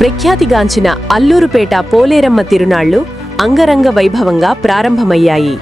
ప్రఖ్యాతిగాంచిన అల్లూరుపేట పోలేరమ్మ తిరునాళ్ళు అంగరంగ వైభవంగా ప్రారంభమయ్యాయి.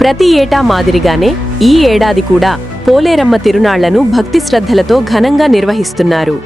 ప్రతి ఏటా మాదిరిగానే ఈ ఏడాది కూడా పోలేరమ్మ తిరునాళ్ళను భక్తి శ్రద్ధలతో ఘనంగా నిర్వహిస్తున్నారు.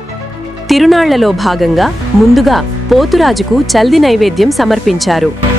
తిరునాళ్ళలో భాగంగా ముందుగా పోతురాజుకు చల్ది నైవేద్యం సమర్పించారు.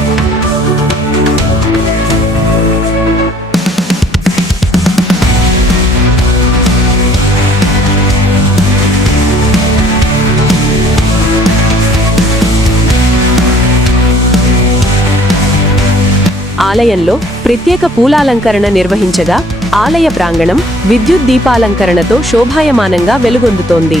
ఆలయంలో ప్రత్యేక పూలాలంకరణ నిర్వహించగా ఆలయ ప్రాంగణం విద్యుత్ దీపాలంకరణతో శోభాయమానంగా వెలుగొందుతోంది.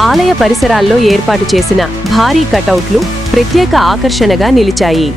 ఆలయ పరిసరాల్లో ఏర్పాటు చేసిన భారీ కటౌట్లు ప్రత్యేక ఆకర్షణగా నిలిచాయి.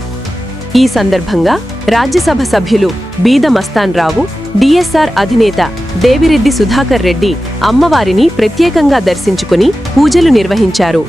ఈ సందర్భంగా రాజ్యసభ సభ్యులు బీద మస్తాన్ రావు డిఎస్ఆర్ అధినేత దేవిరెడ్డి సుధాకర్ రెడ్డి అమ్మవారిని ప్రత్యేకంగా దర్శించుకుని పూజలు నిర్వహించారు.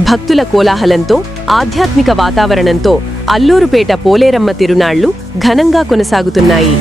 భక్తుల కోలాహలంతో ఆధ్యాత్మిక వాతావరణంతో అల్లూరుపేట పోలేరమ్మ తిరునాళ్ళు ఘనంగా కొనసాగుతున్నాయి.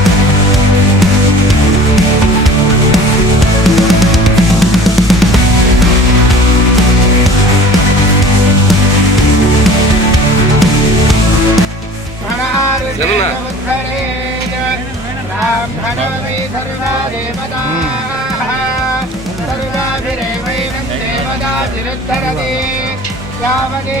బ్రాహ్మణే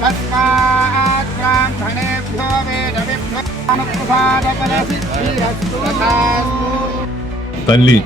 తస్మాత్ బ్రాహ్మణేభ్యో తల్లి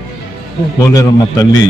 పోలేరమ్మ తల్లి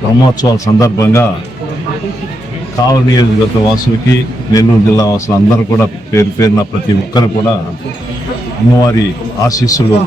బ్రహ్మోత్సవాల సందర్భంగా కావలి నియోజకవర్గ వాసులకి నెల్లూరు జిల్లా వాసులు అందరూ కూడా పేరు పేరున ప్రతి ఒక్కరు కూడా అమ్మవారి ఆశీస్సులు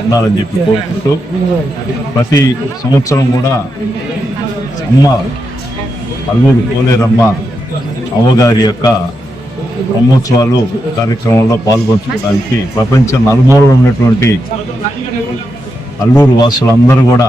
ఉండాలని చెప్పి కోరుకుంటూ ప్రతి సంవత్సరం కూడా అమ్మ అల్లూరు పోలేరమ్మ అవ్వగారి యొక్క బ్రహ్మోత్సవాలు కార్యక్రమంలో పాల్గొంచుకోవడానికి ప్రపంచ నలుమూలలో ఉన్నటువంటి అల్లూరు వాసులందరూ కూడా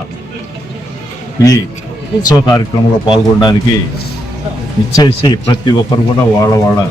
ఈ ఉత్సవ కార్యక్రమంలో పాల్గొనడానికి ఇచ్చేసి ప్రతి ఒక్కరు కూడా వాళ్ళ వాళ్ళ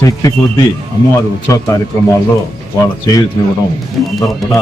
శక్తి కొద్దీ అమ్మవారి ఉత్సవ కార్యక్రమాల్లో వాళ్ళ చేయూతనివ్వడం అందరం కూడా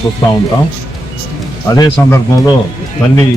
చూస్తూ ఉంటాం. అదే సందర్భంలో తల్లి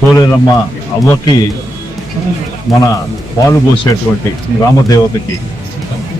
కోలేరమ్మ అవ్వకి మన పాలు పోసేటువంటి రామదేవతకి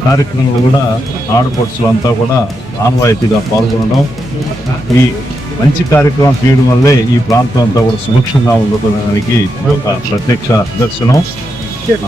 కార్యక్రమంలో కూడా ఆడపడుచులంతా కూడా ఆనవాయితీగా పాల్గొనడం ఈ మంచి కార్యక్రమం చేయడం వల్లే ఈ ప్రాంతం అంతా కూడా సుభిక్షంగా ఉండడానికి ఒక ప్రత్యక్ష దర్శనం.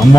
అమ్మ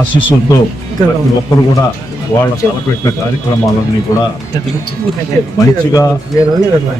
ఆశీస్సులతో ప్రతి ఒక్కరు కూడా వాళ్ళ తలపెట్టిన కార్యక్రమాలన్నీ కూడా మంచిగా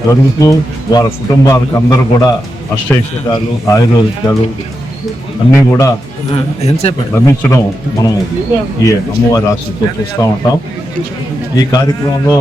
జరుగుతూ వాళ్ళ కుటుంబాలకు అందరూ కూడా అష్టైశ్వర్యాలు ఆయుర్వేదికాలు అన్నీ కూడా లభించడం మనం ఈ అమ్మవారి ఆశతో చూస్తూ ఉంటాం. ఈ కార్యక్రమంలో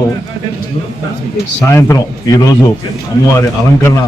సాయంత్రం ఈరోజు అమ్మవారి అలంకరణ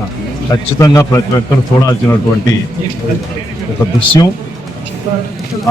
ఖచ్చితంగా ప్రతి ఒక్కరు చూడాల్సినటువంటి ఒక దృశ్యం.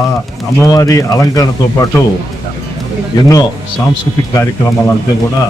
ఆ అమ్మవారి అలంకరణతో పాటు ఎన్నో సాంస్కృతిక కార్యక్రమాలంతా కూడా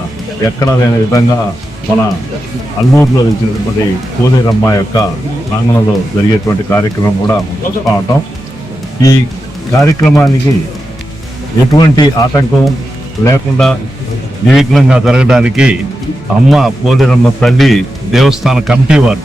ఎక్కడా లేని విధంగా మన అల్లూరులో ఇచ్చినటువంటి కోదేరమ్మ యొక్క ప్రాంగణంలో జరిగేటువంటి కార్యక్రమం కూడా కావటం ఈ కార్యక్రమానికి ఎటువంటి ఆటంకం లేకుండా నిర్విఘ్నంగా జరగడానికి అమ్మ పోలేరమ్మ తల్లి దేవస్థాన కమిటీ వారు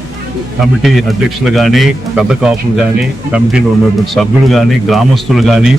కమిటీ అధ్యక్షులు కానీ పెద్ద కాపులు కానీ కమిటీలో ఉన్నటువంటి సభ్యులు కానీ గ్రామస్తులు కానీ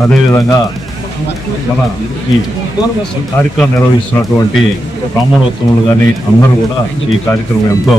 అదేవిధంగా మన ఈ కార్యక్రమం నిర్వహిస్తున్నటువంటి బ్రాహ్మణోత్తములు కానీ అందరూ కూడా ఈ కార్యక్రమం ఎంతో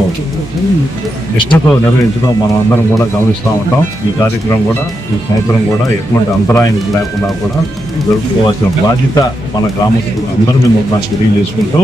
నిష్ఠతో నిర్వహించడం మనం అందరం కూడా గమనిస్తూ ఉంటాం. ఈ కార్యక్రమం కూడా ఈ సంవత్సరం కూడా ఎటువంటి అంతరాయం లేకుండా కూడా జరుపుకోవాల్సిన బాధ్యత మన గ్రామస్తులు అందరి మీద ఉందని తెలియజేసుకుంటూ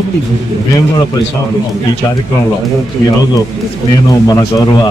మేము కూడా ప్రతి సంవత్సరం ఈ కార్యక్రమంలో ఈరోజు నేను మన గౌరవ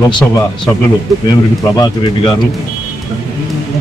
లోక్సభ సభ్యులు వేమిరెడ్డి ప్రభాకర్ రెడ్డి గారు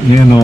నేను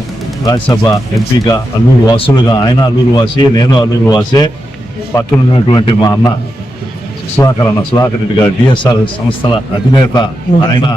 రాజ్యసభ ఎంపీగా అల్లూరు వాసులుగా ఆయన అల్లూరు వాసి నేను అల్లూరు వాసే పక్కన ఉన్నటువంటి మా అన్న సుధాకర్ అన్న సుధాకర్ రెడ్డి గారు డిఎస్ఆర్ సంస్థల అధినేత ఆయన.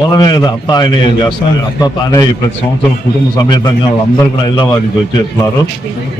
పొలం మీద అంతా ఆయన చేస్తున్నారు. అంతా తానే ప్రతి సంవత్సరం కుటుంబ సమేతంగా వాళ్ళందరూ కూడా హైదరాబాద్ నుంచి వచ్చేస్తున్నారు.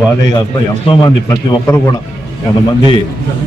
వాళ్ళే కాకుండా ఎంతో మంది ప్రతి ఒక్కరు కూడా కొంతమంది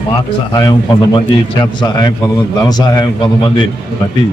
మాట సహాయం కొంతమంది చేత సహాయం కొంతమంది ధన సహాయం కొంతమంది ప్రతి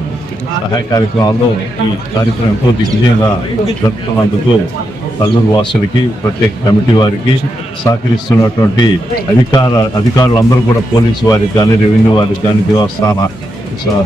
సహాయ కార్యక్రమాల్లో ఈ కార్యక్రమం ఎంతో దిగ్విజయంగా జరుపుతున్నందుకు పల్లూరు వాసులకి ప్రత్యేక కమిటీ వారికి సహకరిస్తున్నటువంటి అధికార అధికారులందరూ కూడా పోలీసు వారికి కానీ రెవెన్యూ వారికి కానీ దేవస్థాన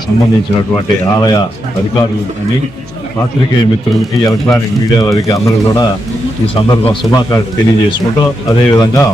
సంబంధించినటువంటి ఆలయ అధికారులు కానీ పాత్రికేయ మిత్రులకి ఎలక్ట్రానిక్ మీడియా వారికి అందరూ కూడా ఈ సందర్భం శుభాకాంక్షలు తెలియజేసుకుంటూ అదేవిధంగా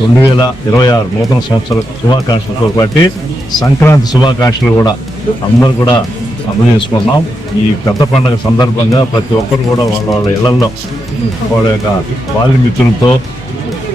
రెండు వేల ఇరవై ఆరు నూతన సంవత్సర శుభాకాంక్షలతో పాటు సంక్రాంతి శుభాకాంక్షలు కూడా అందరూ కూడా అందజేసుకున్నాం. ఈ పెద్ద పండుగ సందర్భంగా ప్రతి ఒక్కరు కూడా వాళ్ళ వాళ్ళ ఇళ్ళలో వాళ్ళ యొక్క బాల్య మిత్రులతో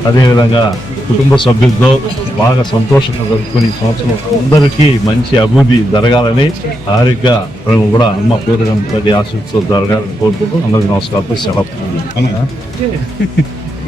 అదేవిధంగా కుటుంబ సభ్యులతో బాగా సంతోషంగా జరుపుకుని సంవత్సరం అందరికీ మంచి అభివృద్ధి జరగాలని ఆరోగ్య కూడా అమ్మ పూర్వగంపతి ఆశీస్సుతో జరగాలని కోరుకుంటూ అందరికీ నమస్కారం సెలవు.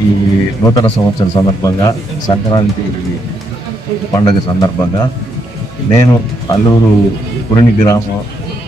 ఈ నూతన సంవత్సరం సందర్భంగా సంక్రాంతి పండుగ సందర్భంగా నేను అల్లూరు పురిని గ్రామ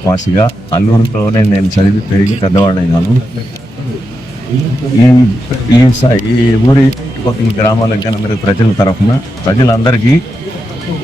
వాసిగా అల్లూరులోనే నేను చదివి పెరిగి పెద్దవాడైనాను ఈ ఈ ఈ ఊరి చుట్టుపక్కల గ్రామాలకు కానీ అందరి ప్రజల తరఫున ప్రజలందరికీ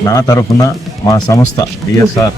నా తరఫున మా సంస్థ బిఎస్ఆర్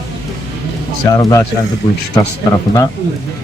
శారదా చారిటబుల్ ట్రస్ట్ తరఫున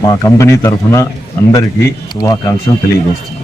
మా కంపెనీ తరఫున అందరికీ శుభాకాంక్షలు తెలియజేస్తుంది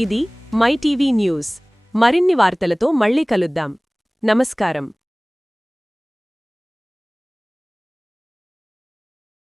ఇది మై టీవీ న్యూస్. మరిన్ని వార్తలతో మళ్ళీ కలుద్దాం. నమస్కారం.